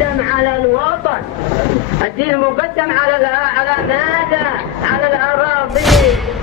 مقدم على الوطن. الدين مقدم على على ماذا؟ على الأراضي.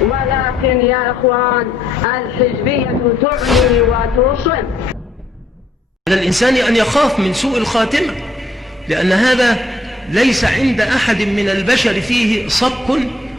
ولكن يا إخوان الحزبية تعمي وتصم على الإنسان أن يخاف من سوء الخاتمة لأن هذا ليس عند أحد من البشر فيه صك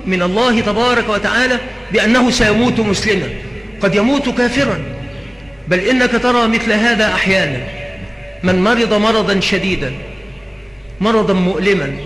من الله تبارك وتعالى بأنه سيموت مسلما. قد يموت كافرا. بل إنك ترى مثل هذا أحيانا. من مرض مرضا شديدا مرضا مؤلما.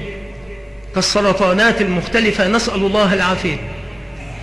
كالسرطانات المختلفة نسأل الله العافية.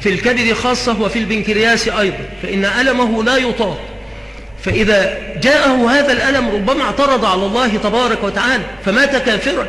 في الكبد خاصة وفي البنكرياس أيضا فإن ألمه لا يطاق. فإذا جاءه هذا الألم ربما اعترض على الله تبارك وتعالى فمات كافرا.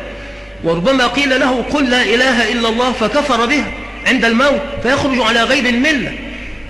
وربما قيل له قل لا إله إلا الله فكفر بها عند الموت فيخرج على غير الملة.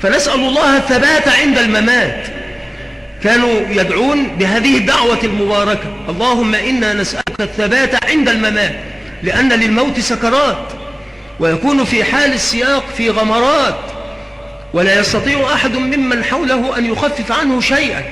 فنسأل الله الثبات عند الممات. كانوا يدعون بهذه الدعوة المباركة. اللهم إنا نسألك الثبات عند الممات لأن للموت سكرات ويكون في حال السياق في غمرات ولا يستطيع أحد ممن حوله أن يخفف عنه شيئا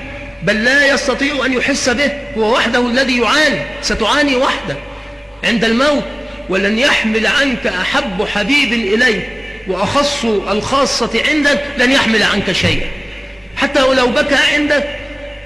بل لا يستطيع أن يحس به هو وحده الذي يعاني ستعاني وحده. عند الموت ولن يحمل عنك أحب حبيب إليه وأخص الخاصة عندك لن يحمل عنك شيئا. حتى ولو بكى عندك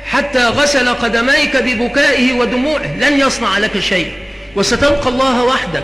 حتى غسل قدميك ببكائه ودموعه لن يصنع لك شيء. وستلقى الله وحدك.